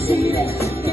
see that.